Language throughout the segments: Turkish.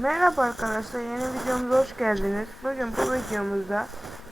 Merhaba arkadaşlar yeni videomuza hoş geldiniz. Bugün bu videomuzda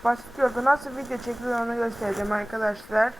basit yolda nasıl video çekilir onu göstereceğim arkadaşlar.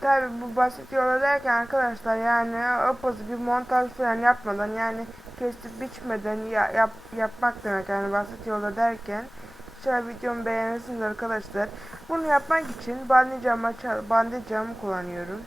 Tabi bu basit yola derken arkadaşlar yani apazı bir montaj falan yapmadan yani kesip biçmeden ya, yap, yapmak demek yani basit yolda derken. Şöyle videomu beğenirsiniz arkadaşlar. Bunu yapmak için bandicam açar, bandicam kullanıyorum.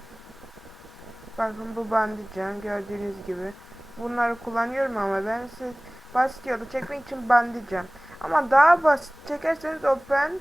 Bakın bu bandicam gördüğünüz gibi. Bunları kullanıyorum ama ben siz basit yolu çekmek için bandicam. Ama daha basit çekerseniz Open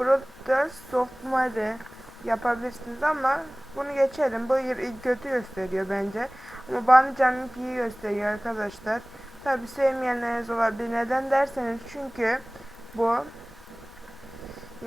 Browser Software yapabilirsiniz ama bunu geçelim. Bu kötü gösteriyor bence. Ama bandicam iyi gösteriyor arkadaşlar. Tabi sevmeyenleriniz olabilir. Neden derseniz çünkü bu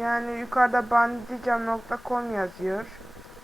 yani yukarıda bandicam.com yazıyor.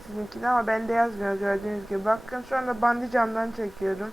Sizinkinde ama bende yazmıyor gördüğünüz gibi. Bakın şu anda bandicamdan çekiyorum.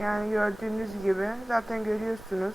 Yani gördüğünüz gibi zaten görüyorsunuz.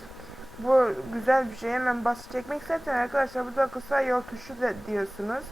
Bu güzel bir şey. Hemen basit çekmek istersen arkadaşlar burada kısa yol tuşu da diyorsunuz.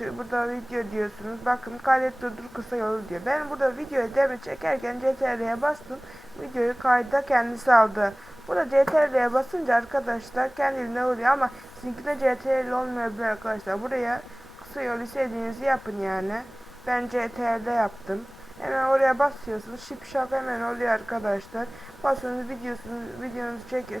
Burada video diyorsunuz. Bakın kaydet durdur kısa yolu diyor. Ben burada videoyu deme çekerken CTRL'ye bastım. Videoyu kayda kendisi aldı. Burada CTRL'ye basınca arkadaşlar kendiliğinden oluyor ama sizinkide CTRL olmayabilir arkadaşlar. Buraya kısa yol istediğinizi yapın yani. Ben CTRL yaptım. Hemen oraya basıyorsunuz. Şipşak hemen oluyor arkadaşlar. Basıyorsunuz videosunuz, videonuzu çekiyor.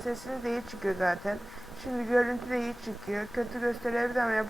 Sesiniz de iyi çıkıyor zaten. Şimdi görüntü de iyi çıkıyor. Kötü gösterebilir ama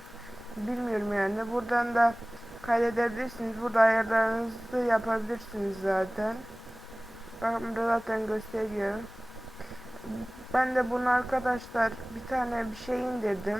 bilmiyorum yani. Buradan da kaydedebilirsiniz. Burada ayarlarınızı yapabilirsiniz zaten. Bakın burada zaten gösteriyor. Ben de bunu arkadaşlar bir tane bir şey indirdim.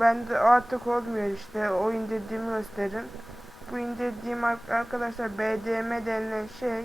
Ben de artık olmuyor işte o indirdiğimi gösterin. Bu indirdiğim ar- arkadaşlar BDM denilen şey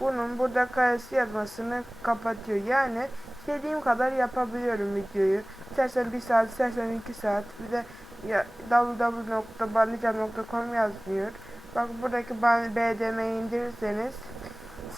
bunun burada karesi yazmasını kapatıyor. Yani istediğim kadar yapabiliyorum videoyu. İstersen 1 saat, istersen 2 saat. Bir de ya, www.bandicam.com yazmıyor. Bak buradaki BDM'yi indirirseniz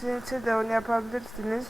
siz, de onu yapabilirsiniz.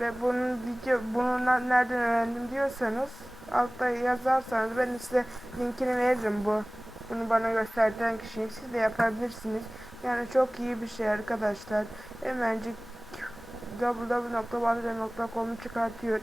Ve bunun video bunu nereden öğrendim diyorsanız altta yazarsanız ben size linkini veririm bu. Bunu bana gösterdiren kişiyi siz de yapabilirsiniz. Yani çok iyi bir şey arkadaşlar. Hemencik www.bandicam.com'u çıkartıyor.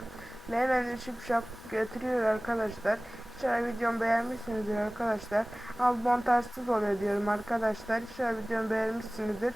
Ve hemen ışık şak getiriyor arkadaşlar. İnşallah videomu beğenmişsinizdir arkadaşlar. Ama montajsız oluyor diyorum arkadaşlar. İnşallah videomu beğenmişsinizdir.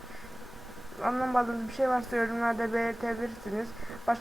Anlamadığınız bir şey varsa yorumlarda belirtebilirsiniz. Başka